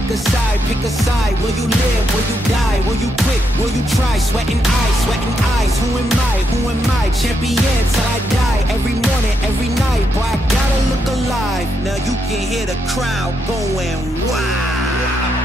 pick a side, pick a side. Will you live? Will you die? Will you quit? Will you try? Sweating eyes, sweating eyes. Who am I? Who am I? Champion till I die. Every morning, every night. Boy, I gotta look alive. Now you can hear the crowd going wild.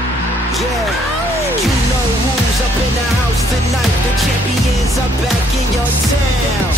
Yeah. You know who's up in the house tonight. The champions are back in your town.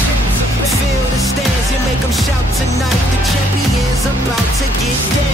Feel the stands and make them shout tonight. The champions about to get down.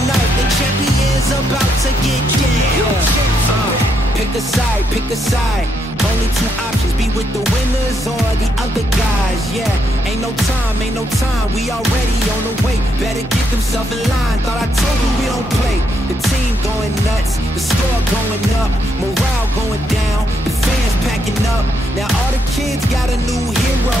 A side, pick a side. Only two options, be with the winners or the other guys. Yeah, ain't no time, ain't no time. We already on the way. Better get themselves in line. Thought I told you we don't play. The team going nuts, the score going up, morale going down, the fans packing up. Now all the kids got a new hero.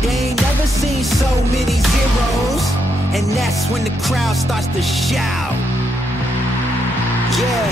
They ain't never seen so many zeros. And that's when the crowd starts to shout. Yeah,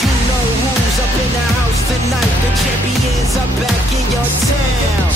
you know up in the house tonight. The champions are back in your town.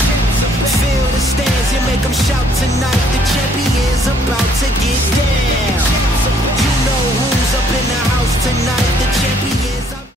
Feel the stands and make them shout tonight. The champions about to get down.